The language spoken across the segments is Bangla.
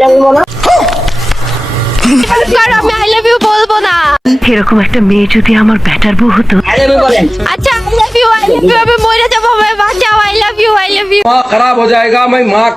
লাভ ইউ বলো কারণ আমি আই লাভ ইউ বলবো না এরকম একটা মেয়ে যদি আমার ব্যাটার বউ হতো আই লাভ ইউ বলেন আচ্ছা I love you I love you আমি মরে যাবো আমায় বাঁচাও I love you I love you दिमाग खराब हो जाएगा मैं माँ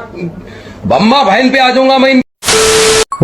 बम्मा बहन पे आ जाऊंगा मैं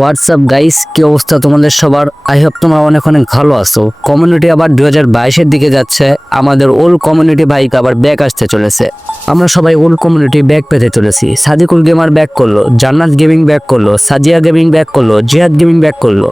হোয়াটসঅ্যাপ, গাইস, কি অবস্থা তোমাদের সবার? আই হোপ তোমরা অনেক অনেক ভালো আছো। কমিউনিটি আবার দুই হাজার বাইশের দিকে যাচ্ছে। আমাদের ওল্ড কমিউনিটি বাইক আবার ব্যাক আসতে চলেছে। আমরা সবাই ওল্ড কমিউনিটি ব্যাক পেতে চলেছি। সাদিকুল গেমার ব্যাক করল, জান্নাত গেমিং ব্যাক করল, সাজিয়া গেমিং ব্যাক করল, জিহাদ গেমিং ব্যাক করল।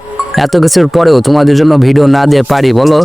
এত কিছুর পরেও তোমাদের জন্য ভিডিও না দিয়ে পারি, বলো?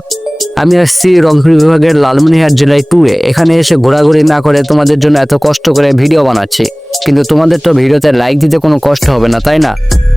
আমি আসছি রংপুর বিভাগের লালমনিরহাট জেলায় টুয়ে এখানে এসে ঘোরাঘুরি না করে তোমাদের জন্য এত কষ্ট করে ভিডিও বানাচ্ছি। কিন্তু তোমাদের তো ভিডিওতে লাইক দিতে কোনো কষ্ট হবে না, তাই না?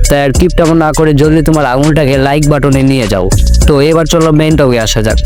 তাই আর কিপটা না করে জলদি তোমার আঙুলটাকে লাইক বাটনে নিয়ে যাও। তো এবার চলো মেইন টপিকে আসা যাক।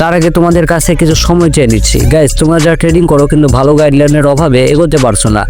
তার আগে তোমাদের কাছে কিছু সময় চেয়ে নিচ্ছি। গাইজ তোমরা যারা ট্রেডিং করো কিন্তু ভালো গাইডলাইনের অভাবে এগোতে পারছ না।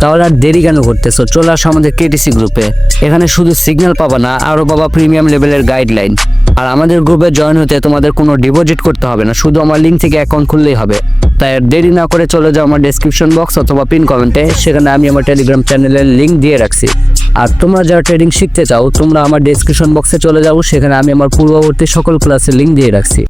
তাহলে আর দেরি কেন করতেছো? চলে আসো আমাদের কেটিসি গ্রুপে এখানে শুধু সিগন্যাল পাবা না আরও পাবা প্রিমিয়াম লেভেলের গাইডলাইন আর আমাদের গ্রুপে জয়েন হতে তোমাদের কোনো ডিপোজিট করতে হবে না, শুধু আমার লিঙ্ক থেকে অ্যাকাউন্ট খুললেই হবে। তাই দেরি না করে চলে যাও আমার ডেসক্রিপশন বক্স অথবা পিন কমেন্টে সেখানে আমি আমার টেলিগ্রাম চ্যানেলের লিঙ্ক দিয়ে রাখছি। আর তোমরা যারা ট্রেডিং শিখতে চাও, তোমরা আমার ডেসক্রিপশন বক্সে চলে যাও। সেখানে আমি আমার পূর্ববর্তী সকল ক্লাসের লিঙ্ক দিয়ে রাখছি।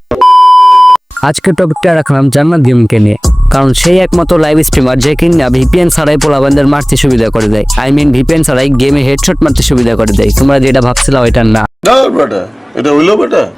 আজকের টপিকটা রাখলাম জান্নাত গেমিংকে নিয়ে। কারণ সেই একমাত্র লাইভ স্ট্রিমার যে কিনা ভিপিএন ছাড়াই পোলাবানদের মারতে সুবিধা করে দেয়। আই মিন ভিপিএন ছাড়াই গেমে হেডশট মারতে সুবিধা করে দেয়। তোমরা যেটা ভাবছিলা ওইটা না। এটা হইল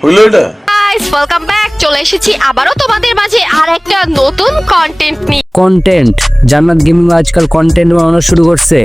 হইল এটা। গাইস ওয়েলকাম ব্যাক চলে এসেছি আবারও তোমাদের মাঝে আর একটা নতুন কন্টেন্ট নিয়ে। কন্টেন্ট জান্নাত গেমিং আজকাল কন্টেন্ট বানানো শুরু করছে।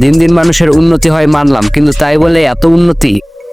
দিন দিন মানুষের উন্নতি হয়, মানলাম। কিন্তু তাই বলে এত উন্নতি?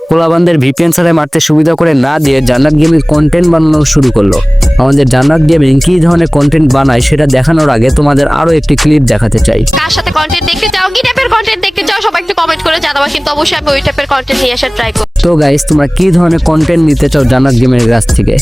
পোলাবানদের ভিপিএন ছাড়াই মারতে সুবিধা করে না দিয়ে জান্নাত গেমিং কন্টেন্ট বানানো শুরু করল। আমাদের জান্নাত গেমিং কি ধরনের কন্টেন্ট বানায় সেটা দেখানোর আগে তোমাদের আরও একটি ক্লিপ দেখাতে চাই। কার সাথে কন্টেন্ট দেখতে চাও? কি টাইপের কন্টেন্ট দেখতে চাও? সবাই একটু কমেন্ট করে জানাবা কিন্তু অবশ্যই আমি ওই টাইপের কন্টেন্ট নিয়ে আসার ট্রাই করব। তো গাইস তোমরা কি ধরনের কন্টেন্ট নিতে চাও জান্নাত গেমের কাছ থেকে?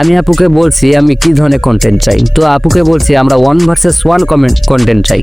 আমি আপুকে বলছি আমি কি ধরনের কন্টেন্ট চাই? তো আপুকে বলছি আমরা one versus one comment content চাই।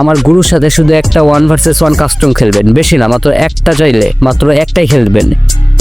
আমার গুরুর সাথে শুধু একটা ওয়ান ভার্সেস ওয়ান কাস্টম খেলবেন, বেশি না, মাত্র একটা চাইলে, মাত্র একটাই খেলবেন।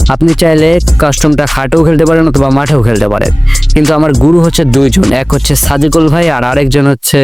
আপনি চাইলে কাস্টমটা খাটেও খেলতে পারেন অথবা মাঠেও খেলতে পারেন। কিন্তু আমার গুরু হচ্ছে দুইজন, এক হচ্ছে সাদিকুল ভাই আর আরেকজন হচ্ছে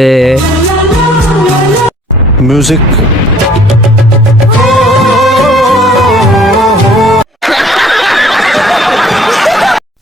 মিউজিক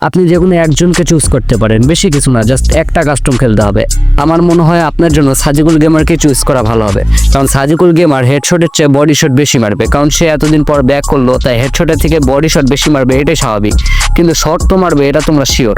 আপনি যে কোনো একজনকে চুজ করতে পারেন, বেশি কিছু না জাস্ট একটা কাস্টম খেলতে হবে। আমার মনে হয় আপনার জন্য সাজিকুল গেমারকে চুজ করা ভালো হবে। কারণ সাজিকুল গেমার হেডশটের চেয়ে বডি শট বেশি মারবে। কারণ সে এতদিন পর ব্যাক করল, তাই হেডশটের থেকে বডি শট বেশি মারবে, এটাই স্বাভাবিক। কিন্তু শট তো মারবে, এটা তোমরা শিওর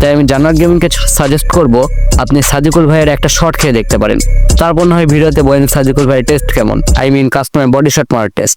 তাই আমি জানার গেমিংকে সাজেস্ট করব, আপনি সাজিকুল ভাইয়ের একটা শট খেয়ে দেখতে পারেন। তারপর না হয় ভিডিওতে বলেন সাজিকুল ভাইয়ের টেস্ট কেমন। I mean customer body shot মারার টেস্ট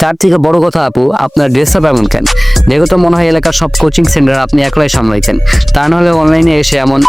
তার থেকে বড় কথা আপু, আপনার ড্রেস আপ এমন কেন? দেখো তো মনে হয় এলাকার সব কোচিং সেন্টার আপনি একলাই সামলাইছেন। তা নাহলে অনলাইনে এসে এমন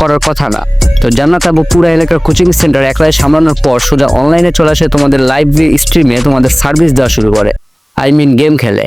করার কথা না। তো জান্নাত আপু, পুরো এলাকার কোচিং সেন্টার একলাই সামলানোর পর সোজা অনলাইনে চলে আসে তোমাদের লাইভ স্ট্রিমে তোমাদের সার্ভিস দেওয়া শুরু করে। আই মিন গেম খেলে।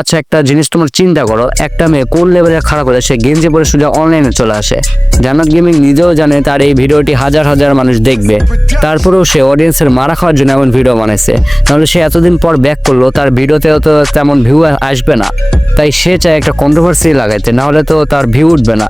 আচ্ছা একটা জিনিস তোমার চিন্তা করো। একটা মেয়ে কোন লেভেলে খারাপ করে সে গেঞ্জি পরে সোজা অনলাইনে চলে আসে? জান্নাত গেমিং নিজেও জানে তার এই ভিডিওটি হাজার হাজার মানুষ দেখবে। তারপরেও সে অডিয়েন্সের মারা খাওয়ার জন্য এমন ভিডিও বানাইছে। তাহলে সে এতদিন পর ব্যাক করল, তার ভিডিওতেও তো তেমন ভিউ আসবে না। তাই সে চায় একটা কন্ট্রোভার্সি লাগাইতে, নাহলে তো তার ভিউ উঠবে না।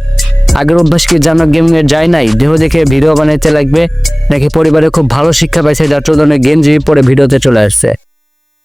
আগের অভ্যাস কি জান্নাত গেমিং এর যায় নাই? দেহ দেখে ভিডিও বানাইতে লাগবে? নাকি পরিবারে খুব ভালো শিক্ষা পাইছে যার জন্য গেঞ্জি পরে ভিডিওতে চলে আসছে?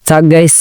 থাক গাইস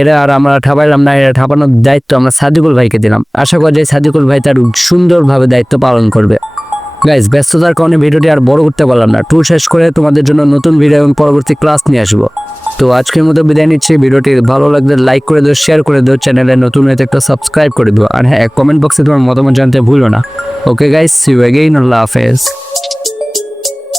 এরা আর আমরা ঠাপাইলাম না, এরা ঠাপানোর দায়িত্ব আমরা সাদিকুল ভাইকে দিলাম। আশা করি যে সাদিকুল ভাই তার সুন্দরভাবে দায়িত্ব পালন করবে। গাইজ ব্যস্ততার কারণে ভিডিওটি আর বড় করতে পারলাম না। ট্যুর শেষ করে তোমাদের জন্য নতুন ভিডিও এবং পরবর্তী ক্লাস নিয়ে আসব। তো আজকের মতো বিদায় নিচ্ছি। ভিডিওটি ভালো লাগলে লাইক করে দিও শেয়ার করে দিও চ্যানেলে নতুন হয়তো একটা সাবস্ক্রাইব করে দিও। আর হ্যাঁ কমেন্ট বক্সে তোমার মতামত জানতে ভুলো না। ওকে গাইজ সি ইউ আল্লাহ হাফেজ।